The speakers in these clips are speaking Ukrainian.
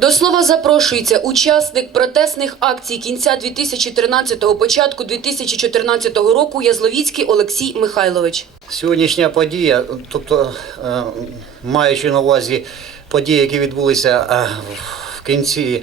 До слова запрошується учасник протестних акцій кінця 2013-го, початку 2014 року Язловіцький Олексій Михайлович. Сьогоднішня подія, тобто е, маючи на увазі події, які відбулися е, в кінці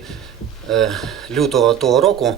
е, лютого того року,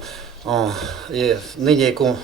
нині яку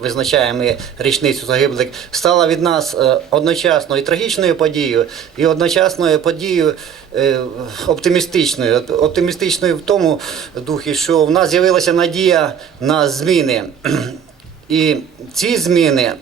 визначаємо річницю загиблих, стала від нас е, одночасно і трагічною подією, і одночасною подією е, оптимістичною. Оптимістичною в тому духі, що в нас з'явилася надія на зміни. І ці зміни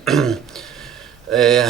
е,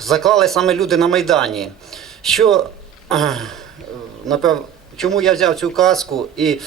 заклали саме люди на Майдані. Що, е, напев, чому я взяв цю казку і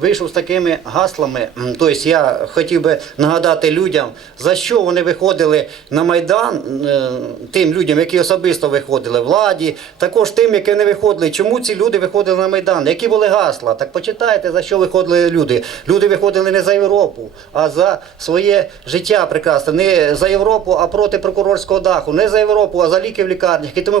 вийшов з такими гаслами. Тобто я хотів би нагадати людям, за що вони виходили на Майдан, е, тим людям, які особисто виходили, владі, також тим, які не виходили. Чому ці люди виходили на Майдан? Які були гасла? Так почитайте, за що виходили люди. Люди виходили не за Європу, а за своє життя прекрасне. Не за Європу, а проти прокурорського даху, не за Європу, а за ліки в лікарнях і тому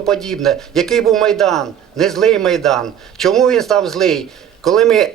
подібне. Який був Майдан? Не злий Майдан. Чому він став злий? Коли ми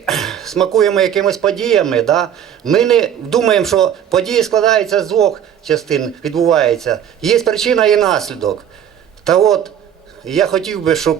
смакуємо якимись подіями, да, ми не думаємо, що події складаються з двох частин, відбуваються. Є причина і наслідок. Та от я хотів би, щоб,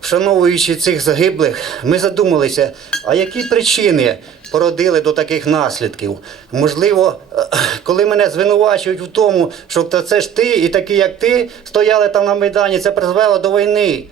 вшановуючи цих загиблих, ми задумалися, а які причини породили до таких наслідків? Можливо, е, коли мене звинувачують в тому, що та це ж ти і такі, як ти, стояли там на Майдані, це призвело до війни.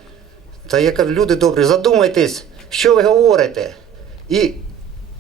Та я кажу, люди добрі, задумайтесь, що ви говорите. І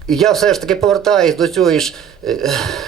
я все ж таки повертаюсь до цього ж е,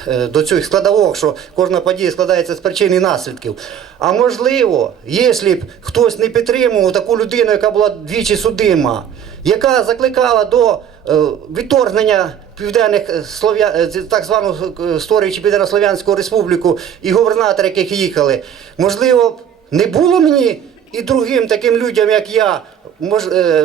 е, до цих складовок, що кожна подія складається з причин і наслідків. А можливо, якщо б хтось не підтримував таку людину, яка була двічі судима, яка закликала до е, відторгнення південних слов'я... е, так звану створюючи Південно-Слов'янську республіку і губернатори, яких їхали, можливо, не було мені і другим таким людям, як я, мож, е,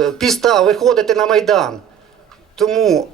підстав виходити на Майдан. Тому,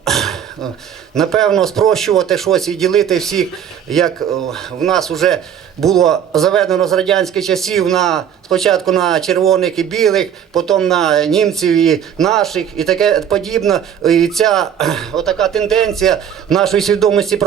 напевно, спрощувати щось і ділити всіх, як е, в нас вже було заведено з радянських часів на спочатку на червоних і білих, потім на німців і наших, і таке подібне. І ця отака тенденція нашої свідомості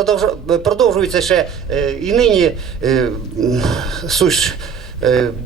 продовжується ще е, і нині е,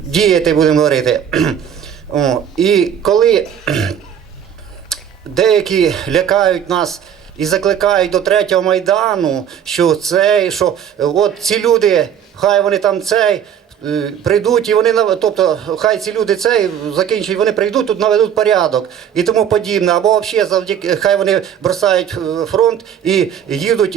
діяти, будемо говорити. О, І коли деякі лякають нас і закликають до третього майдану, що цей, що е, от ці люди, хай вони там цей. Е, Прийдуть і вони тобто, хай ці люди цей закінчують, вони прийдуть тут наведуть порядок і тому подібне. Або взагалі завдяки хай вони бросають е, фронт і їдуть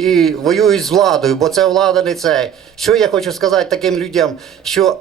і воюють з владою, бо це влада не цей. Що я хочу сказати таким людям, що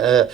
е,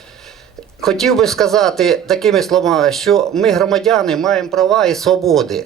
Хотів би сказати такими словами, що ми, громадяни, маємо права і свободи.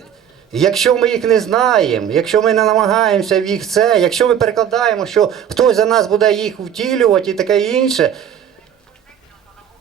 Якщо ми їх не знаємо, якщо ми не намагаємося в їх це, якщо ми перекладаємо, що хтось за нас буде їх втілювати і таке інше,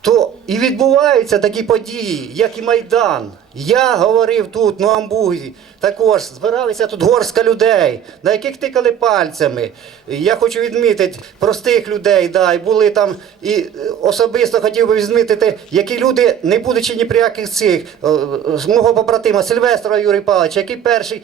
то і відбуваються такі події, як і Майдан. Я говорив тут, на Амбузі, також збиралися тут горстка людей, на яких тикали пальцями. Я хочу відмітити простих людей, да, і були там, і е, особисто хотів би відмітити, які люди, не будучи ні при яких цих, е, е, з мого побратима Сильвестра Юрій Павловича, який перший.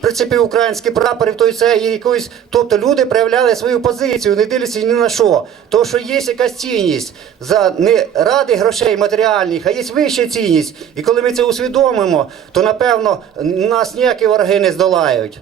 Прицепив українські прапори той це і якось. Тобто люди проявляли свою позицію, не дивлячись ні на що. То, що є якась цінність за не ради грошей матеріальних, а є вища цінність. І коли ми це усвідомимо, то напевно нас ніякі вороги не здолають.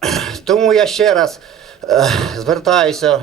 Тому я ще раз е, звертаюся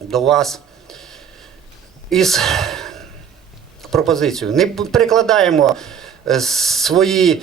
до вас із пропозицію. Не перекладаємо е, свої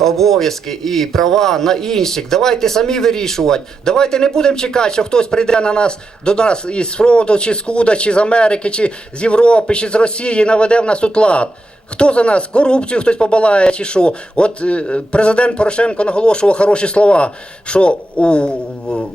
обов'язки і права на інших. Давайте самі вирішувати. Давайте не будемо чекати, що хтось прийде на нас до нас із фронту, чи з Куда, чи з Америки, чи з Європи, чи з Росії, наведе в нас тут лад. Хто за нас? Корупцію хтось побалає чи що? От е, президент Порошенко наголошував хороші слова, що у,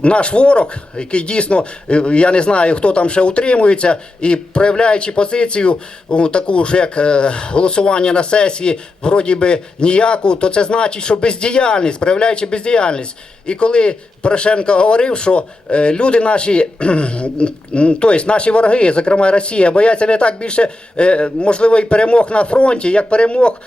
наш ворог, який дійсно, е, я не знаю, хто там ще утримується, і проявляючи позицію о, таку ж, як е, голосування на сесії, вроді би ніяку, то це значить, що бездіяльність, проявляючи бездіяльність. І коли Порошенко говорив, що е, люди наші, тобто наші вороги, зокрема Росія, бояться не так більше, е, можливо, і перемог на фронті, як перемог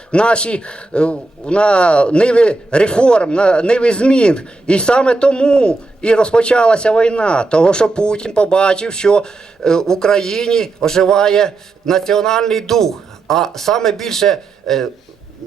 наші е, на ниві реформ, на ниві змін. І саме тому і розпочалася війна, того що Путін побачив, що в Україні оживає національний дух. А саме більше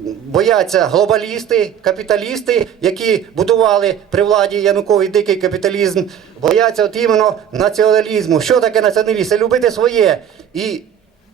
бояться глобалісти, капіталісти, які будували при владі Янукович дикий капіталізм, бояться от іменно націоналізму. Що таке націоналіст? Це любити своє. І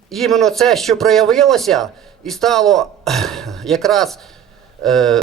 іменно це, що проявилося, і стало якраз. Е,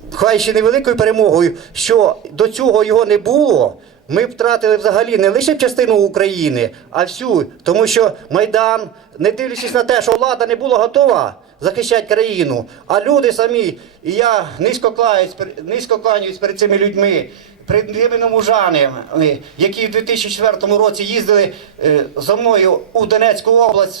хай ще невеликою перемогою, що до цього його не було, ми б втратили взагалі не лише частину України, а всю. Тому що Майдан, не дивлячись на те, що влада не була готова захищати країну, а люди самі, і я низько кланяюсь, низько кланяюсь перед цими людьми. Перед тими е, які в 2004 році їздили е, за мною у Донецьку область, в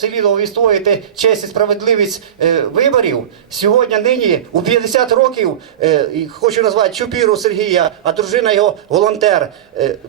селі відстояти честь і справедливість е, виборів. Сьогодні, нині, у 50 років, е, хочу назвати Чупіру Сергія, а дружина його волонтер,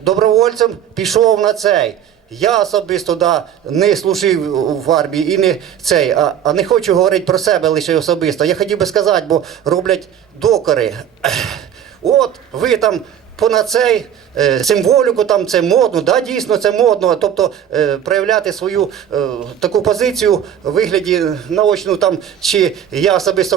добровольцем пішов на цей. Я особисто да, не служив в армії і не цей, а, а не хочу говорити про себе лише особисто. Я хотів би сказати, бо роблять докори. От ви там понад цей е, символіку, там це модно, да, дійсно це модно. Тобто е, проявляти свою е, таку позицію в вигляді наочну, там, чи я особисто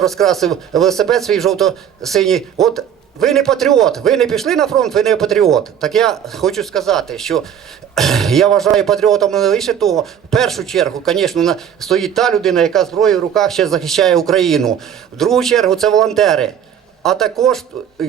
розкрасив велосипед свій жовто-синій. От ви не патріот, ви не пішли на фронт, ви не патріот. Так я хочу сказати, що я вважаю патріотом не лише того. В першу чергу, звісно, стоїть та людина, яка зброєю в руках ще захищає Україну. В другу чергу це волонтери. А також е,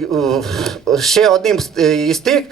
е, ще одним е, із тих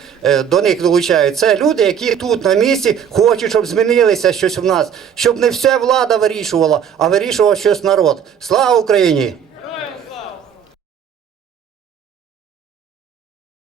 до них долучають це люди, які тут на місці хочуть, щоб змінилося щось в нас, щоб не вся влада вирішувала, а вирішував щось народ. Слава Україні!